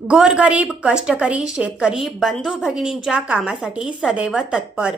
गोरगरीब कष्टकरी शेतकरी बंधू भगिनींच्या कामासाठी सदैव तत्पर.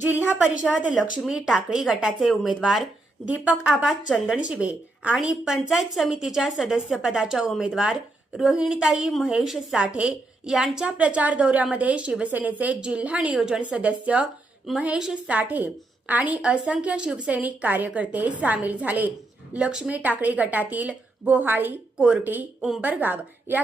जिल्हा परिषद लक्ष्मी टाकळी गटाचे उमेदवार दीपक आबा चंदनशिवे आणि पंचायत समितीच्या सदस्यपदाच्या उमेदवार रोहिणीताई महेश साठे यांच्या प्रचार दौऱ्यामध्ये शिवसेनेचे जिल्हा नियोजन सदस्य महेश साठे आणि असंख्य शिवसैनिक कार्यकर्ते सामील झाले. लक्ष्मी टाकळी गटातील बोहाळी कोरटी उंबरगाव या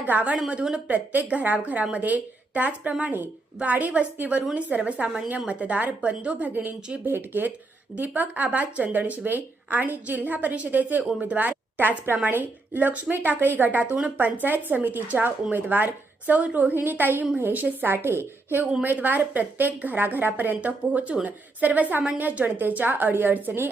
गावांमधून प्रत्येक घराघरामध्ये त्याचप्रमाणे वाडी वस्तीवरून सर्वसामान्य मतदार बंधू भगिनींची भेट घेत दीपक आबा चंदनशिवे आणि जिल्हा परिषदेचे उमेदवार त्याचप्रमाणे लक्ष्मी टाकळी गटातून पंचायत समितीच्या उमेदवार सौ रोहिणीताई महेश साठे हे उमेदवार प्रत्येक घराघरापर्यंत पोहोचून सर्वसामान्य जनतेच्या अडीअडचणी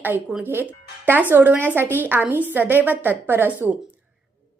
ऐकून घेत त्या सोडवण्यासाठी आम्ही सदैव तत्पर असू.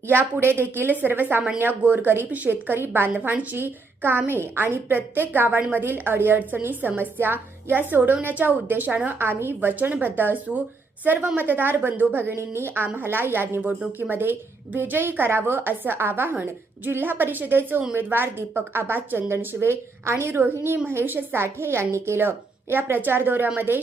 यापुढे देखील सर्वसामान्य गोरगरीब शेतकरी बांधवांची कामे आणि प्रत्येक गावांमधील अडीअडचणी समस्या या सोडवण्याच्या उद्देशानं आम्ही वचनबद्ध असू सर्व मतदार बंधू भगिनींनी आम्हाला या निवडणुकीमध्ये विजयी करावं असं आवाहन जिल्हा परिषदेचे उमेदवार दीपक आबाद चंदनशिवे आणि रोहिणी महेश साठे यांनी केलं. या प्रचार दौऱ्यामध्ये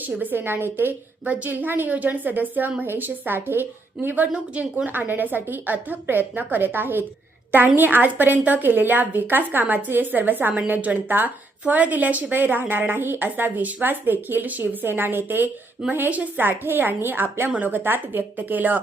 शिवसेना नेते व जिल्हा नियोजन सदस्य महेश साठे निवडणूक जिंकून आणण्यासाठी अथक प्रयत्न करत आहेत. त्यांनी आजपर्यंत केलेल्या विकास कामाचे सर्वसामान्य जनता फळ दिल्याशिवाय राहणार नाही असा विश्वास देखील शिवसेना नेते महेश साठे यांनी आपल्या मनोगतात व्यक्त केलं.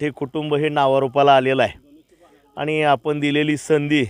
हे कुटुंब हे नावारूपाला आलेलं आहे. आणि आपण दिलेली संधी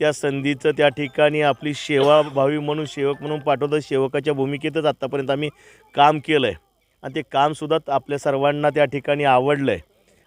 त्या संधीचं त्या ठिकाणी आपली सेवा भावी म्हणून सेवक म्हणून पाठवतो सेवकाच्या भूमिकेतच आत्तापर्यंत आम्ही काम केलं आहे आणि ते कामसुद्धा आपल्या सर्वांना त्या ठिकाणी आवडलं आहे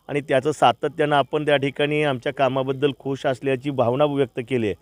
आणि त्याचं सातत्यानं आपण त्या ठिकाणी आमच्या कामाबद्दल खुश असल्याची भावना व्यक्त केली आहे.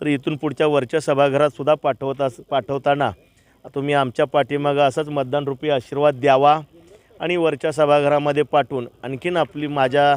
तर इथून पुढच्या वरच्या सभागृहातसुद्धा पाठवत अस पाठवताना तुम्ही आमच्या पाठीमागं असाच मतदानरूपी आशीर्वाद द्यावा आणि वरच्या सभागृहामध्ये पाठवून आणखीन आपली माझ्या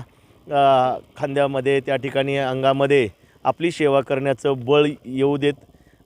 खांद्यामध्ये त्या ठिकाणी अंगामध्ये आपली सेवा करण्याचं बळ येऊ देत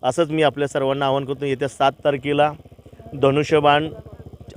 असंच मी आपल्या सर्वांना आवाहन करतो. येत्या सात तारखेला धनुष्यबाण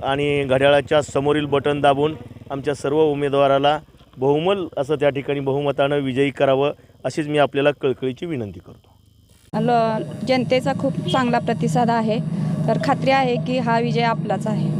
आणि घड्याळाच्या समोरील बटन दाबून आमच्या सर्व उमेदवाराला बहुमल असं त्या ठिकाणी बहुमतानं विजयी करावं अशीच मी आपल्याला कळकळीची विनंती करतो. ल जनतेचा खूप चांगला प्रतिसाद आहे. तर खात्री आहे की हा विजय आपलाच आहे.